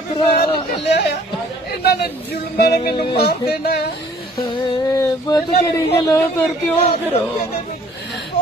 ਪੁੱਤਰਾ ਚੱਲਿਆ ਆ। ਇਹਨਾਂ ਨੇ ਜ਼ੁਲਮਾਂ ਨੇ ਮੈਨੂੰ ਮਾਰ ਦੇਣਾ ਆ। ਬਤ ਕਿਹੜੀ ਗੱਲ ਫਿਰ? ਕਿਉਂ ਕਰੋ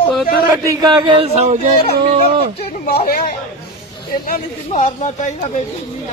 ਪੁੱਤਰਾ ਟਿਕਾ ਕੇ ਸੌ ਜਾ ਮੇਰੇ ਬੱਚੇ ਨੂੰ ਮਾਰਿਆ ਆ। ਇਹਨਾਂ ਨੇ ਸੀ ਮਾਰਨਾ ਚਾਹੀਦਾ ਬੇਟੀ ਨੂੰ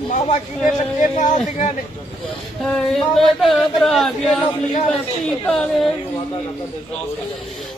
ਮਾਵਾ ਕਿਵੇਂ ਬੱਚੇ ਮਾਰਦੀਆਂ ਨੇ। ਹਾਏ ਤਾਂ ਭਰਾ ਗਿਆ ਸੀ ਬੱਤੀ ਤਾਲੇ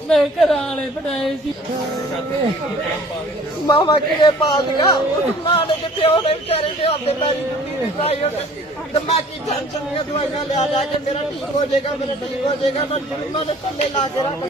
ਮੈਂ ਘਰਾਂ ਵਾਲੇ ਬਣਾਏ ਸੀ। ਮਾਵਾ ਕਿਵੇਂ ਪਾਲਦੀਆਂ ਉਸ ਮਾਂ ਨੇ ਤੇ ਪਿਓ ਨੇ ਵਿਚਾਰੇ ਦੇ ਆਪਦੇ ਪੈਰੀ ਜੁੱਤੀ ਦਿਖਾਈ ਉਹਨੇ ਦਿਮਾਗੀ ਟੈਨਸ਼ਨ ਦੀਆਂ ਦਵਾਈਆਂ ਲਿਆ ਜਾ ਕੇ ਮੇਰਾ ਠੀਕ ਹੋ ਜਾਏਗਾ ਮੇਰਾ ਠੀਕ ਹੋ ਜਾਏਗਾ ਮੈਂ ਜ਼ੁਲਮਾਂ ਦੇ ਥੱਲੇ ਲਾ ਕੇ ਰੱਖ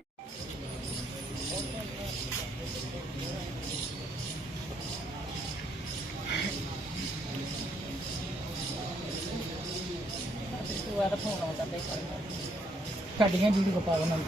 ਸਾਡੀਆਂ ਵੀਡੀਓ ਪਾ ਨੂੰ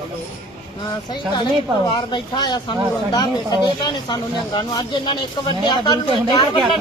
ਹਾਂ ਸਹੀ ਗੱਲ ਹੈ। ਪਰਿਵਾਰ ਬੈਠਾ ਆ ਸਾਨੂੰ ਰੋਂਦਾ ਸਾਡੇ ਨਹੀਂ ਪੇ ਕਦੇ ਕਹਿੰਦੇ ਸਾਨੂੰ ਨਿਹੰਗਾਂ ਨੂੰ। ਅੱਜ ਇਹਨਾਂ ਨੇ ਇੱਕ ਵੱਡਿਆ ਕੱਲ ਤਾਂ ਨੂੰ ਚਾਰ ਦੇ ਇਹਨਾਂ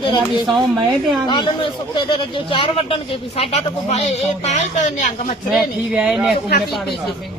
ਦੀ ਰੱਜੇ। ਸੌ ਮੈਂ ਦਿਆਂਗੀ ਕੱਲ ਨੂੰ ਸੁੱਖੇ ਦੇ ਰੱਜੇ ਚਾਰ ਵੱਢਣਗੇ ਵੀ ਸਾਡਾ ਤਾਂ ਕੋਈ ਇਹ ਤਾਂ ਹੀ ਤਾਂ ਨਿਹੰਗ ਮੱਛਰੇ ਨੇ ਕੀ ਵਿਆਹ ਨੇ ਸੁੱਖਾ ਕੁੰਡੇ ਪੀ ਪਾੜੇ ਪੀ ਕੇ। ਸਾਹਮਣੇ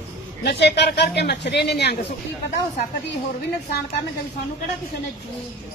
ਨਸ਼ੇ ਕਰ ਕਰਕੇ ਮੱਛਰੇ ਨੇ ਨਿਹੰਗ ਸੁੱਕੀ ਪਤਾ ਹੋ ਸਕਦੀ ਹੋਰ ਵੀ ਨੁਕਸਾਨ ਕਰਨਗੇ ਵੀ ਸਾਨੂੰ ਕਿਹੜਾ ਕਿਸੇ ਨੇ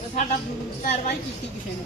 ਸਾਡਾ ਕਾਰਵਾਈ ਕੀਤੀ ਕਿਸੇ ਨੇ।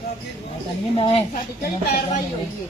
ਸਾਡੀ ਕਿਹੜੀ ਕਾਰਵਾਈ ਹੋਈ ਹੈ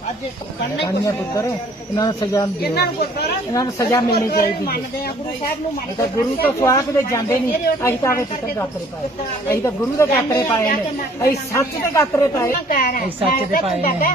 ਅੱਜ ਕਰਨਾ ਹੀ ਪੁੱਤਰ ਇਹਨਾਂ ਨੂੰ ਸਜ਼ਾ ਦਿਓ ਇਹਨਾਂ ਨੂੰ ਗੁਰਦੁਆਰਾ ਇਹਨਾਂ ਨੂੰ ਸਜ਼ਾ ਮਿਲਣੀ ਚਾਹੀਦੀ ਹੈ ਮੰਨਦੇ ਆ ਗੁਰੂ ਸਾਹਿਬ ਨੂੰ ਇਹ ਮੰਨਦੇ ਤਾਂ ਗੁਰੂ ਤੋਂ ਖਵਾ ਕੇ ਜਾਂਦੇ ਨਹੀਂ। ਅਸੀਂ ਤਾਂ ਆਵੇ ਪੁੱਤਰ ਗਾਤਰੇ ਪਾਏ। ਅਸੀਂ ਤਾਂ ਗੁਰੂ ਦੇ ਗਾਤਰੇ ਪਾਏ ਨੇ। ਅਸੀਂ ਸੱਚ ਦੇ ਗਾਤਰੇ ਪਾਏ। ਅਸੀਂ ਸੱਚ ਦੇ ਪਾਏ ਨੇ।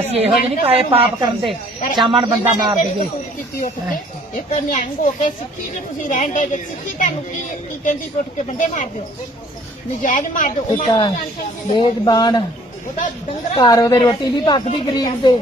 ਅਸੀਂ ਇਹੋ ਜਿਹੇ ਨਹੀਂ ਪਾਏ ਪਾਪ ਕਰਨ ਦੇ। ਸ਼ਾਮਣ ਬੰਦਾ ਮਾਰ ਦਈਏ ਕੀਤੀ ਇੱਕ ਨਿਹੰਗ ਹੋ ਕੇ ਸਿੱਖੀ ਜੇ ਤੁਸੀਂ ਰਹਿਣ ਦੇ ਸਿੱਖੀ ਤੁਹਾਨੂੰ ਕੀ ਕੀ ਕਹਿੰਦੀ ਉੱਠ ਕੇ ਬੰਦੇ ਮਾਰ ਦਿਓ? ਨਜਾਇਜ਼ ਮਾਰ ਦਿਓ। ਉਹ ਮਾਰ ਡੰਗਰ ਘਰ ਉਹਦੇ ਰੋਟੀ ਨਹੀਂ ਪੱਕਦੀ ਗਰੀਬ ਦੇ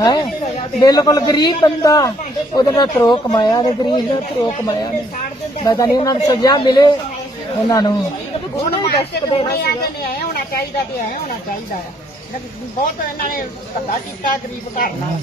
ਹੈ? ਬਿਲਕੁਲ ਗਰੀਬ ਬੰਦਾ। ਉਹਦੇ ਨਾਲ ਤਰੋ ਕਮਾਇਆ ਨੇ ਗਰੀਬ ਨੇ ਤਰੋ ਕਮਾਇਆ ਨੇ। ਮੈਂ ਤਾਂ ਨਹੀਂ ਉਹਨਾਂ ਨੂੰ ਸਜ਼ਾ ਮਿਲੇ ਉਹਨਾਂ ਨੂੰ। ਉਹਨੂੰ ਵੀ ਦਸਤ ਦੇਣਾ ਸੀ ਨੇ ਆਇਆ ਹੋਣਾ ਚਾਹੀਦਾ ਤੇ ਆਇਆ ਹੋਣਾ ਚਾਹੀਦਾ ਬਹੁਤ ਇਹਨਾਂ ਨੇ ਧੱਕਾ ਕੀਤਾ ਗਰੀਬ ਘਰ ਨਾਲ।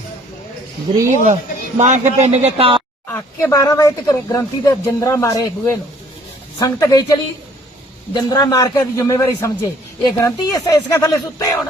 ਗਰੀਬ ਮਾਂ ਕੇ ਪਿੰਡ ਕੇ ਤਾਂ ਆਕੇ 12 ਵਜੇ ਤੱਕ ਗ੍ਰੰਥੀ ਦੇ ਜੰਦਰਾ ਮਾਰੇ ਬੂਏ ਨੂੰ। ਸੰਗਤ ਗਈ ਚਲੀ। ਜੰਦਰਾ ਮਾਰ ਕੇ ਦੀ ਜ਼ਿੰਮੇਵਾਰੀ ਸਮਝੇ। ਇਹ ਗ੍ਰੰਥੀ ਇਸ ਇਸ ਕਾ ਥੱਲੇ ਸੁੱਤੇ ਹੁਣ।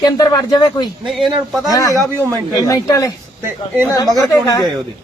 ਕਿ ਅੰਦਰ ਵੜ ਜਾਵੇ ਕੋਈ। ਨਹੀਂ ਇਹਨਾਂ ਨੂੰ ਪਤਾ ਨਹੀਂ ਹੈਗਾ ਵੀ ਉਹ ਮੈਂਟਲ ਮੈਂਟਲ ਹੈ ਤੇ ਇਹਨਾਂ ਮਗਰ ਕਿਉਂ ਨਹੀਂ ਗਏ ਉਹਦੇ?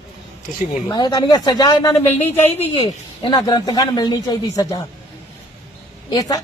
ਮੈਂ ਤਾਂ ਨਹੀਂ ਸਜ਼ਾ ਇਹਨਾਂ ਨੂੰ ਮਿਲਣੀ ਚਾਹੀਦੀ ਏ। ਇਹਨਾਂ ਗ੍ਰੰਥਕਾਂ ਨੂੰ ਮਿਲਣੀ ਚਾਹੀਦੀ ਸਜ਼ਾ। ਇਹ ਤਾਂ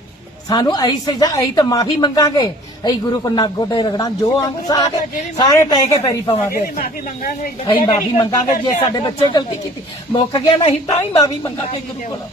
ਸਾਨੂੰ ਅਈ ਸਜ਼ਾ ਅਈ ਤਾਂ ਮਾਫੀ ਮੰਗਾਂਗੇ। ਅਈ ਗੁਰੂ ਕੋ ਨੱਕ ਗੋਡੇ ਰਗੜਾਂ ਜੋ ਅੰਗ ਸਾਰੇ ਸਾਰੇ ਟੈ ਕੇ ਪੈਰੀ ਪਵਾਂਗੇ। ਮਾਫੀ ਮੰਗਾਂਗੇ ਅਸੀਂ ਮਾਫੀ ਮੰਗਾਂਗੇ ਜੇ ਸਾਡੇ ਬੱਚੇ ਗਲਤੀ ਕੀਤੀ ਮੁੱਕ ਗਿਆ ਨਾ ਅਸੀਂ ਤਾਂ ਹੀ ਮਾਫੀ ਮੰਗਾਂਗੇ ਗੁਰੂ ਕੋਲੋਂ।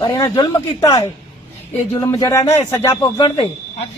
ਪਰ ਇਹਨਾਂ ਜ਼ੁਲਮ ਕੀਤਾ ਹੈ। ਇਹ ਜ਼ੁਲਮ ਜਿਹੜਾ ਨਾ ਇਹ ਸਜ਼ਾ ਭੋਗਣ ਦੇ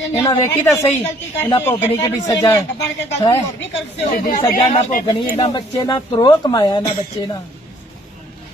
ਇਹਨਾਂ ਵੇਖੀ ਤਾਂ ਸਹੀ। ਇਹਨਾਂ ਭੋਗਣੀ ਕਿਹੜੀ ਸਜ਼ਾ। ਹੈ? ਇਹਦੀ ਸਜ਼ਾ ਨਾ ਭੋਗਣੀ ਇਹਨਾਂ ਬੱਚੇ ਨਾਲ ਤਰੋ ਕਮਾਇਆ ਇਹਨਾਂ ਬੱਚੇ ਨਾਲ।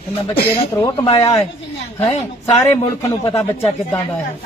ਇਹਨਾਂ ਬੱਚੇ ਨਾਲ ਤਰੋ ਕਮਾਇਆ ਹੈ। ਹੈ? ਸਾਰੇ ਮੁਲਕ ਨੂੰ ਪਤਾ ਬੱਚਾ ਕਿੱਦਾਂ ਦਾ ਹੈ।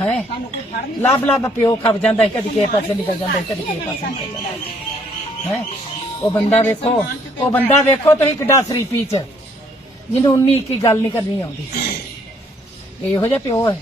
ਹੈ? ਲੱਭ ਲੱਭ ਪਿਓ ਖਪ ਜਾਂਦਾ ਹੈ ਕਦੀ ਕਿਸੇ ਪਾਸੇ ਨਿਕਲ ਜਾਂਦਾ ਹੈ ਕਦੀ ਕਿਸੇ ਪਾਸੇ ਨਿਕਲ ਜਾਂਦਾ ਹੈ। ਉਹ ਬੰਦਾ ਵੇਖੋ ਉਹ ਬੰਦਾ ਵੇਖੋ ਤੁਸੀਂ ਕਿੱਡਾ ਸ਼ਰੀਫੀ ਚ। ਜਿਹਨੂੰ ਉਨੀ ਕੀ ਗੱਲ ਨਹੀਂ ਕਰਨੀ ਆਉਂਦੀ। ਇਹ ਇਹੋ ਜਿਹਾ ਪਿਓ ਹੈ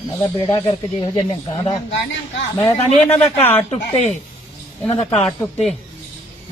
ਇਹਨਾਂ ਦਾ ਬੇੜਾ ਕਰਕੇ ਜੇ ਇਹੋ ਜਿਹੇ ਨਿਹੰਗਾਂ ਦਾ। ਮੈਂ ਤਾਂ ਨਹੀਂ ਇਹਨਾਂ ਦਾ ਘਾਟ ਟੁੱਟੇ। ਇਹਨਾਂ ਦਾ ਘਾਟ ਟੁੱਟੇ।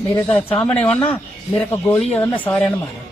ਮੇਰੇ ਤਾਂ ਸਾਹਮਣੇ ਹੋਣ ਨਾ ਮੇਰੇ ਕੋ ਗੋਲੀ ਆ ਮੈਂ ਸਾਰਿਆਂ ਨੂੰ ਮਾਰਾਂ।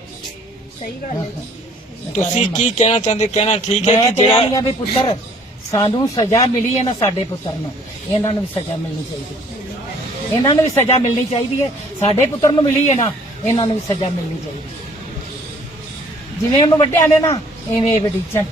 ਸਹੀ ਗੱਲ ਹੈ। ਤੁਸੀਂ ਕੀ ਕਹਿਣਾ ਚਾਹੁੰਦੇ? ਕਹਿਣਾ ਠੀਕ ਹੈ ਕਿ ਜਿਹੜਾ ਵੀ ਪੁੱਤਰ ਸਾਨੂੰ ਸਜ਼ਾ ਮਿਲੀ ਹੈ ਨਾ ਸਾਡੇ ਪੁੱਤਰ ਨੂੰ। ਇਹਨਾਂ ਨੂੰ ਵੀ ਸਜ਼ਾ ਮਿਲਣੀ ਚਾਹੀਦੀ ਹੈ। ਇਹਨਾਂ ਨੂੰ ਵੀ ਸਜ਼ਾ ਮਿਲਣੀ ਚਾਹੀਦੀ ਹੈ। ਸਾਡੇ ਪੁੱਤਰ ਨੂੰ ਮਿਲੀ ਹੈ ਨਾ ਇਹਨਾਂ ਨੂੰ ਵੀ ਸਜ਼ਾ ਮਿਲਣੀ ਚਾਹੀਦੀ ਹੈ। ਜਿਵੇਂ ਉਹਨੂੰ ਵੱਡਿਆਂ ਨੇ ਨਾ ਇਹ ਵਡੀਚਣ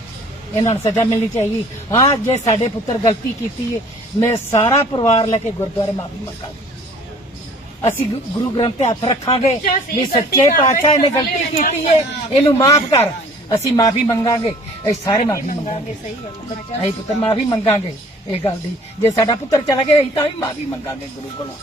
ਇਹਨਾਂ ਨੂੰ ਸਜ਼ਾ ਮਿਲਣੀ ਚਾਹੀਦੀ। ਹਾਂ ਜੇ ਸਾਡੇ ਪੁੱਤਰ ਗਲਤੀ ਕੀਤੀ ਹੈ ਮੈਂ ਸਾਰਾ ਪਰਿਵਾਰ ਲੈ ਕੇ ਗੁਰਦੁਆਰੇ ਮਾਫੀ ਮੰਗਾਂਗਾ। ਅਸੀਂ ਗੁਰੂ ਗ੍ਰੰਥ ਤੇ ਹੱਥ ਰੱਖਾਂਗੇ ਵੀ ਸੱਚੇ ਪਾਤਸ਼ਾਹ ਨੇ ਗਲਤੀ ਕੀਤੀ ਹੈ। ਇਹਨੂੰ ਮਾਫ ਕਰ। ਅਸੀਂ ਮਾਫੀ ਮੰਗਾਂਗੇ ਅਸੀਂ ਸਾਰੇ ਮਾਫੀ ਮੰਗਾਂਗੇ। ਅਸੀਂ ਪੁੱਤਰ ਮਾਫੀ ਮੰਗਾਂਗੇ ਇਹ ਗੱਲ ਦੀ। ਜੇ ਸਾਡਾ ਪੁੱਤਰ ਚਲਾ ਗਿਆ ਅਸੀਂ ਤਾਂ ਵੀ ਮਾਫੀ ਮੰਗਾਂਗੇ ਗੁਰੂ ਕੋਲੋਂ।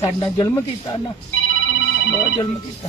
ਸਾਡੇ ਨਾਲ ਜ਼ੁਲਮ ਕੀਤਾ ਨਾ ਬਹੁਤ ਜ਼ੁਲਮ ਕੀਤਾ।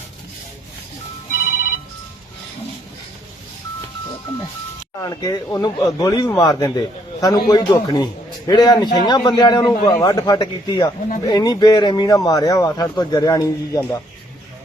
ਆਣ ਕੇ ਉਹਨੂੰ ਗੋਲੀ ਵੀ ਮਾਰ ਦਿੰਦੇ। ਸਾਨੂੰ ਕੋਈ ਦੁੱਖ ਨਹੀਂ। ਜਿਹੜੇ ਆ ਨਸ਼ਈਆਂ ਬੰਦਿਆਂ ਨੇ ਉਹਨੂੰ ਵ- ਵੱਢ ਫੱਟ ਕੀਤੀ ਆ, ਇੰਨੀ ਬੇਰਹਿਮੀ ਨਾਲ ਮਾਰਿਆ ਵਾ, ਸਾਡੇ ਤੋਂ ਜਰਿਆ ਨਹੀਂ ਜੀ ਜਾਂਦਾ।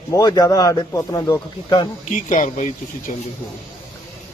ਬਹੁਤ ਜ਼ਿਆਦਾ ਸਾਡੇ ਪੁੱਤ ਨਾਲ ਦੁੱਖ ਕੀਤਾ। ਕੀ ਕਾਰਵਾਈ ਤੁਸੀਂ ਚਾਹੁੰਦੇ ਹੋ?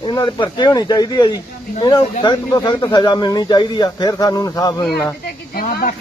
ਇਹਨਾਂ ਦੇ ਪਰਚੇ ਹੋਣੀ ਚਾਹੀਦੀ ਆ ਜੀ। ਇਹਨਾਂ ਨੂੰ ਸਖਤ ਤੋਂ ਸਖਤ ਸਜ਼ਾ ਮਿਲਣੀ ਚਾਹੀਦੀ ਆ ਫਿਰ ਸਾਨੂੰ ਇਨਸਾਫ ਮਿਲਣਾ। ਹਾਂ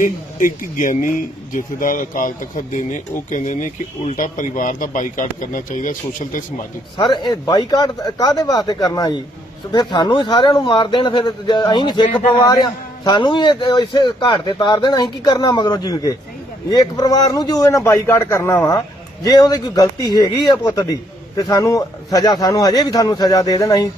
ਇੱਕ ਇੱਕ ਗਿਆਨੀ ਜਥੇਦਾਰ ਅਕਾਲ ਤਖਤ ਦੇ ਨੇ ਉਹ ਕਹਿੰਦੇ ਨੇ ਕਿ ਉਲਟਾ ਪਰਿਵਾਰ ਦਾ ਬਾਈਕਾਟ ਕਰਨਾ ਚਾਹੀਦਾ ਸੋਸ਼ਲ ਤੇ ਸਮਾਜਿਕ। ਸਰ ਇਹ ਬਾਈਕਾਟ ਕਾਦੇ ਵਾਸਤੇ ਕਰਨਾ ਜੀ? ਫਿਰ ਸਾਨੂੰ ਹੀ ਸਾਰਿਆਂ ਨੂੰ ਮਾਰ ਦੇਣ ਫਿਰ ਅਸੀਂ ਵੀ ਸਿੱਖ ਪਰਿਵਾਰ ਆ ਸਾਨੂੰ ਹੀ ਇਸੇ ਘਾਟ ਤੇ ਤਾਰ ਦੇਣ ਅਸੀਂ ਕੀ ਕਰਨਾ ਮਗਰੋਂ ਜੀਵ ਕੇ ਇਹ ਇੱਕ ਪਰਿਵਾਰ ਨੂੰ ਜੋ ਇਹਨਾਂ ਬਾਈਕਾਟ ਕਰਨਾ ਵਾ ਜੇ ਉਹਦੀ ਕੋਈ ਗਲਤੀ ਹੈਗੀ ਆ ਪੁੱਤ ਦੀ। ਤੇ ਸਾਨੂੰ ਸਜ਼ਾ ਸਾਨੂੰ ਹਜੇ ਵੀ ਸਾਨੂੰ ਸਜ਼ਾ ਦੇ ਦੇਣ ਅਸੀਂ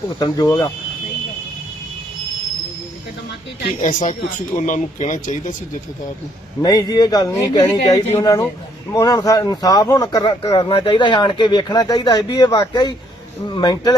ਭੁਗਤਣ ਯੋਗ ਆ। ਕਿ ਐਸਾ ਕੁਝ ਉਹਨਾਂ ਨੂੰ ਕਹਿਣਾ ਚਾਹੀਦਾ ਸੀ ਜਥੇਦਾਰ ਨੂੰ ਨਹੀਂ ਜੀ ਇਹ ਗੱਲ ਨਹੀਂ ਕਹਿਣੀ ਚਾਹੀਦੀ ਉਹਨਾਂ ਨੂੰ। ਉਹਨਾਂ ਨੂੰ ਸਾ- ਇਨਸਾਫ ਹੁਣ ਕਰ- ਕਰਨਾ ਚਾਹੀਦਾ ਹੈ ਆਣ ਕੇ ਵੇਖਣਾ ਚਾਹੀਦਾ ਹੈ ਵੀ ਇਹ ਵਾਕਿਆ ਹੀ ਮੈਂਟਲ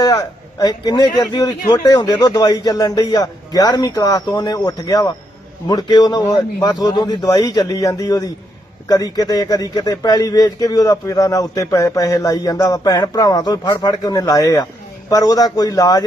ਕਿੰਨੇ ਚਿਰ ਦੀ ਉਹਦੀ ਛੋਟੇ ਹੁੰਦੇ ਤੋਂ ਦਵਾਈ ਚੱਲਣ ਡਈ ਆ। 11ਵੀਂ ਕਲਾਸ ਤੋਂ ਉਹਨੇ ਉੱਠ ਗਿਆ ਵਾ। ਮੁੜ ਕੇ ਉਹਨਾਂ ਉਹ ਬਸ ਉਦੋਂ ਦੀ ਦਵਾਈ ਚੱਲੀ ਜਾਂਦੀ ਉਹਦੀ। ਕਦੀ ਕਿਤੇ ਕਦੀ ਕਿਤੇ ਪੈਲੀ ਵੇਚ ਕੇ ਵੀ ਉਹਦਾ ਪਿਤਾ ਨਾਲ ਉੱਤੇ ਪੈ- ਪੈਸੇ ਲਾਈ ਜਾਂਦਾ ਵਾ, ਭੈਣ ਭਰਾਵਾਂ ਤੋਂ ਫੜ ਫੜ ਕੇ ਉਹਨੇ ਲਾਏ ਆ। ਪਰ ਉਹਦਾ ਕੋਈ ਇਲਾਜ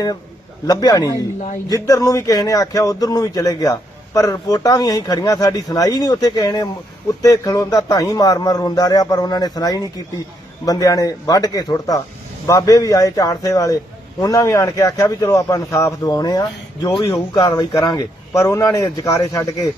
ਲੱਭਿਆ ਨਹੀਂ ਜੀ। ਜਿੱਧਰ ਨੂੰ ਵੀ ਕਿਸੇ ਨੇ ਆਖਿਆ, ਉਧਰ ਨੂੰ ਵੀ ਚਲੇ ਗਿਆ। ਪਰ ਰਿਪੋਰਟਾਂ ਵੀ ਅਸੀਂ ਖੜੀਆਂ, ਸਾਡੀ ਸੁਣਾਈ ਨਹੀਂ ਉੱਥੇ ਕਿਸੇ ਨੇ। ਉੱਤੇ ਖਲੋਂਦਾ ਤਾਈ ਮਾਰ ਮਾਰ ਰੋਂਦਾ ਰਿਹਾ, ਪਰ ਉਹਨਾਂ ਨੇ ਸੁਣਾਈ ਨਹੀਂ ਕੀਤੀ। ਬੰਦਿਆਂ ਨੇ ਵੱਢ ਕੇ ਸੁੱਟਤਾ। ਬਾਬੇ ਵੀ ਆਏ ਚਾੜਸੇ ਵਾਲੇ। ਉਹਨਾਂ ਵੀ ਆਣ ਕੇ ਆਖਿਆ ਵੀ ਚਲੋ ਆਪਾਂ ਇਨਸਾਫ ਦਿਵਾਉਣੇ ਆ, ਜੋ ਵੀ ਹੋਊ ਕਾਰਵਾਈ ਕਰਾਂਗੇ। ਪਰ ਉਹਨਾਂ ਨੇ ਜਕਾਰੇ ਛੱਡ ਕੇ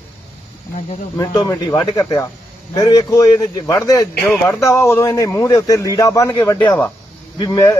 ਮਿੰਟੋ ਮਿੰਟੀ ਵੱਢ ਕੱਟਿਆ ਫਿਰ ਵੇਖੋ ਇਹ ਵੱਢਦੇ ਜੋ ਵੱਢਦਾ ਵਾ ਉਦੋਂ ਇਹਨੇ ਮੂੰਹ ਦੇ ਉੱਤੇ ਲੀੜਾ ਬੰਨ ਕੇ ਵੱਢਿਆ ਵਾ। ਵੀ ਮੈਂ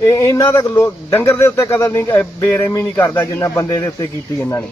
ਇਹ ਇਹਨਾਂ ਦਾ ਡੰਗਰ ਦੇ ਉੱਤੇ ਕਦਰ ਨਹੀਂ ਬੇਰਹਿਮੀ ਨਹੀਂ ਕਰਦਾ ਜਿੰਨਾ ਬੰਦੇ ਦੇ ਉੱਤੇ ਕੀਤੀ ਇਹਨਾਂ ਨੇ?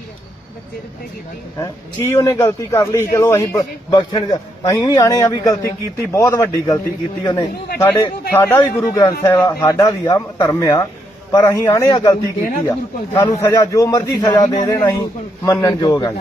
ਕੀ ਉਹਨੇ ਗਲਤੀ ਕਰ ਲਈ? ਚਲੋ ਅਸੀਂ ਬਖਸ਼ਣ ਅਸੀਂ ਵੀ ਆਣੇ ਆ ਵੀ ਗਲਤੀ ਕੀਤੀ ਬਹੁਤ ਵੱਡੀ ਗਲਤੀ ਕੀਤੀ ਉਹਨੇ। ਸਾਡੇ ਸਾਡਾ ਵੀ ਗੁਰੂ ਗ੍ਰੰਥ ਸਾਹਿਬ ਆ ਸਾਡਾ ਵੀ ਆ ਧਰਮ ਆ। ਪਰ ਅਸੀਂ ਆਣੇ ਆ ਗਲਤੀ ਕੀਤੀ ਆ। ਸਾਨੂੰ ਸਜ਼ਾ ਜੋ ਮਰਜ਼ੀ ਸਜ਼ਾ ਦੇ ਦੇਣ ਅਸੀਂ ਮੰਨਣ ਯੋਗ ਆ।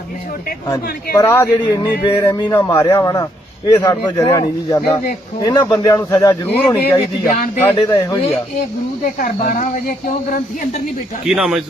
ਹਾਂਜੀ। ਪਰ ਆ ਜਿਹੜੀ ਇੰਨੀ ਬੇਰਹਿਮੀ ਨਾਲ ਮਾਰਿਆ ਵਾ ਨਾ ਇਹ ਸਾਡੇ ਤੋਂ ਜਰਿਆ ਨਹੀਂ ਜੀ ਜਾਂਦਾ। ਇਹਨਾਂ ਬੰਦਿਆਂ ਨੂੰ ਸਜ਼ਾ ਜ਼ਰੂਰ ਹੋਣੀ ਚਾਹੀਦੀ ਆ। ਸਾਡੇ ਤਾਂ ਇਹੋ ਹੀ ਆ। ਇਹ ਗੁਰੂ ਦੇ ਘਰ 12 ਵਜੇ ਕਿਉਂ ਗ੍ਰੰਥੀ ਅੰਦਰ ਨਹੀਂ ਬੈਠਾ? ਕੀ ਨਾਮ ਹੈ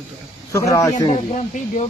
ਸੁਖਰਾਜ ਸਿੰਘ ਜੀ।